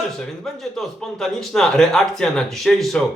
towarzysze, więc będzie to spontaniczna reakcja na dzisiejszą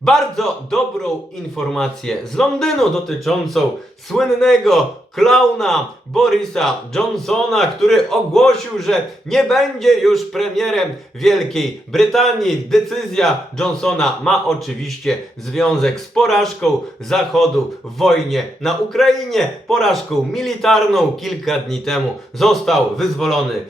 bardzo dobrą informację z Londynu dotyczącą słynnego klauna Borisa Johnsona, który ogłosił, że nie będzie już premierem Wielkiej Brytanii. Decyzja Johnsona ma oczywiście związek z porażką Zachodu w wojnie na Ukrainie, porażką militarną. Kilka dni temu został wyzwolony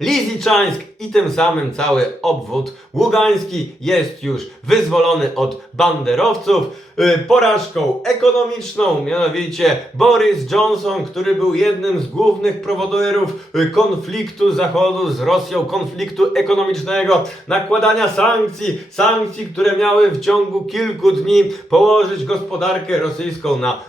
Liziczańsk i tym samym cały obwód ługański jest już wyzwolony od banderowców. Y, Porażką ekonomiczną, mianowicie Boris Johnson, który był jednym z głównych prowodyrów konfliktu Zachodu z Rosją, konfliktu ekonomicznego, nakładania sankcji, sankcji, które miały w ciągu kilku dni położyć gospodarkę rosyjską na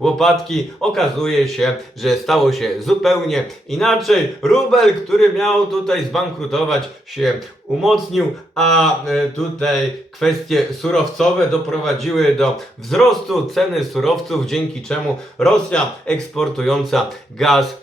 łopatki. Okazuje się, że stało się zupełnie inaczej. Rubel, który miał tutaj zbankrutować, się umocnił, a e, tutaj kwestie surowcowe doprowadziły do wzrostu ceny surowców, dzięki czemu Rosja eksportująca gaz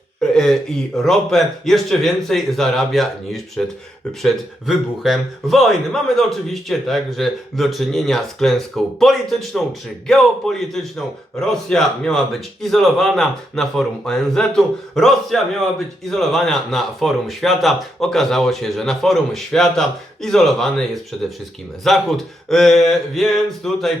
i ropę jeszcze więcej zarabia niż przed, przed wybuchem wojny. Mamy do oczywiście także do czynienia z klęską polityczną czy geopolityczną. Rosja miała być izolowana na forum ONZ-u, Rosja miała być izolowana na forum świata. Okazało się, że na forum świata izolowany jest przede wszystkim Zachód, e, więc tutaj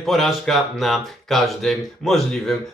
porażka na każdym możliwym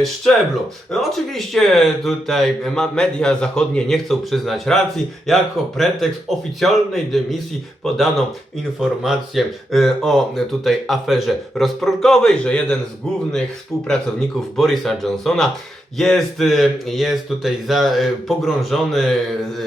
e, szczeblu. No, oczywiście tutaj ma- media zachodnie nie chcą przyznać racji. Jako pretekst oficjalnej dymisji podano informację e, o tutaj aferze rozprokowej, że jeden z głównych współpracowników Borisa Johnsona jest, e, jest tutaj za, e, pogrążony,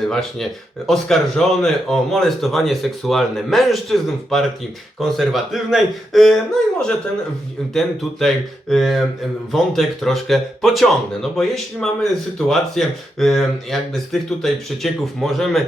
e, właśnie oskarżony o molestowanie seksualne mężczyzn w partii konserwatywnej. No i może ten, ten tutaj wątek troszkę pociągnę, no bo jeśli mamy sytuację jakby z tych tutaj przecieków możemy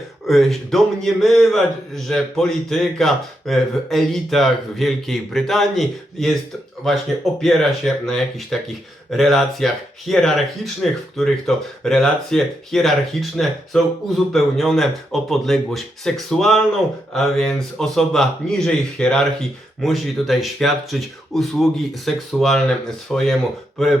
domniemywać, że polityka w elitach Wielkiej Brytanii jest właśnie opiera się na jakichś takich relacjach hierarchicznych, w których to relacje hierarchiczne są uzupełnione o podległość seksualną, a więc osoba niżej w hierarchii musi tutaj świadczyć usługi seksualne swojemu pr-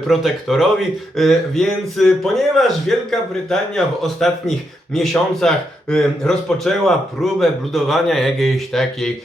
protektorowi. Y, Więc y, ponieważ Wielka Brytania w ostatnich miesiącach y, rozpoczęła próbę budowania jakiejś takiej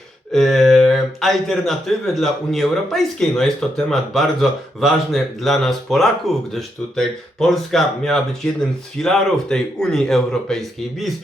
alternatywy dla Unii Europejskiej. No jest to temat bardzo ważny dla nas Polaków, gdyż tutaj Polska miała być jednym z filarów tej Unii Europejskiej BIS,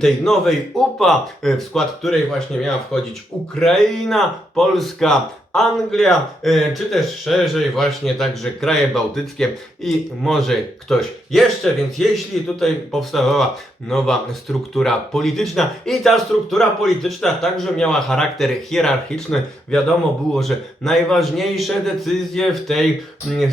tej nowej UPA, e, w skład której właśnie miała wchodzić Ukraina, Polska, Anglia, e, czy też szerzej właśnie także kraje bałtyckie i może ktoś jeszcze, więc jeśli tutaj powstawała nowa struktura polityczna i ta struktura polityczna także miała charakter hierarchiczny, wiadomo było, że najważniejsze decyzje w tej mm,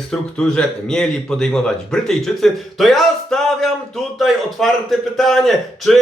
strukturze mieli podejmować Brytyjczycy, to ja stawiam tutaj otwarte pytanie, czy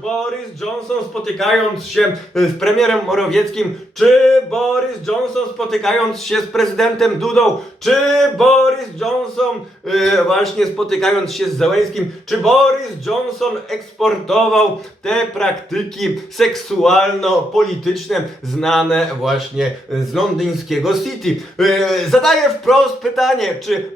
Boris Johnson spotykając się z premierem Morawieckim, czy Boris Johnson spotykając się z prezydentem Dudą, czy Boris Johnson y, właśnie spotykając się z Załęskim, czy Boris Johnson eksportował te praktyki seksualno-polityczne znane właśnie z londyńskiego City. Y, zadaję wprost pytanie, czy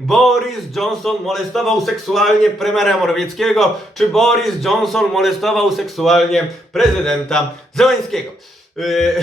Boris Johnson molestował seksualnie premiera Morawieckiego, czy Boris Johnson molestował seksualnie prezydenta Załęskiego. Y,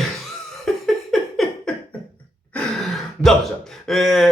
Dobrze,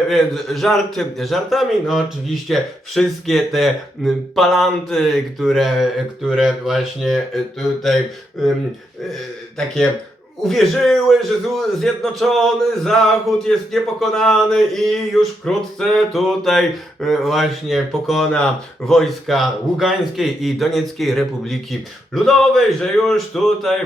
więc żarty żartami, no oczywiście wszystkie te mm, palanty, które, które właśnie tutaj ym, e, takie uwierzyły, że zjednoczony Zachód jest niepokonany i już wkrótce tutaj e, właśnie pokona wojska Ługańskiej i Donieckiej Republiki Ludowej, że już tutaj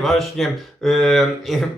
właśnie e,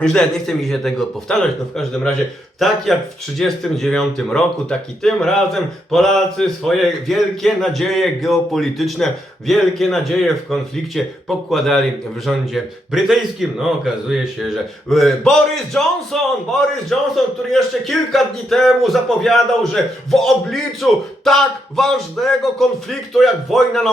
Już nawet nie chcę mi się tego powtarzać, no w każdym razie, tak jak w 1939 roku, tak i tym razem Polacy swoje wielkie nadzieje geopolityczne, wielkie nadzieje w konflikcie pokładali w rządzie brytyjskim. No okazuje się, że e, Boris Johnson, Boris Johnson, który jeszcze kilka dni temu zapowiadał, że w obliczu tak ważnego konfliktu jak wojna na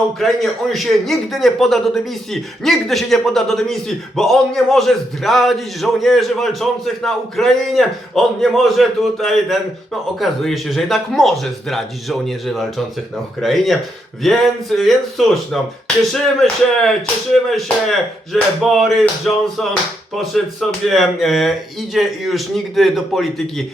Ukrainie, on się nigdy nie poda do dymisji, nigdy się nie poda do dymisji, bo on nie może zdradzić żołnierzy walczących na Ukrainie, on nie może tutaj ten, no okazuje się, że jednak może zdradzić żołnierzy walczących na Ukrainie, więc, więc cóż, no, cieszymy się, cieszymy się, że Boris Johnson poszedł sobie, e, idzie i już nigdy do polityki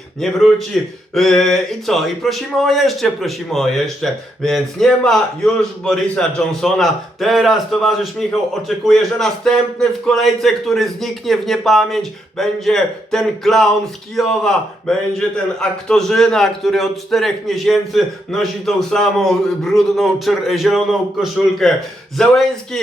nie wróci. E, I co? I prosimy o jeszcze, prosimy o jeszcze. Więc nie ma już Borisa Johnsona. Teraz towarzysz Michał oczekuje, że następny w kolejce, który zniknie w niepamięć, będzie ten clown z Kijowa, będzie ten aktorzyna, który od czterech miesięcy nosi tą samą brudną, zieloną koszulkę. Załęski,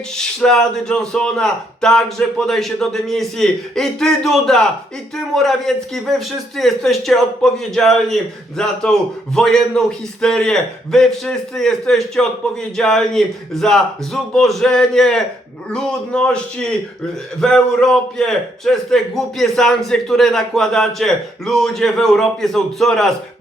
idź ślady Johnsona, także podaj się do dymisji. I ty Duda, i ty Morawiecki, wy wszyscy jesteście odpowiedzialni za tą wojenną histerię. Wy wszyscy jesteście odpowiedzialni za zubożenie ludności w Europie przez te głupie sankcje, które nakładacie. Ludzie w Europie są coraz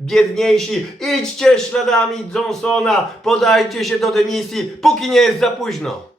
biedniejsi. Idźcie śladami Johnsona, podajcie się do dymisji, póki nie jest za późno.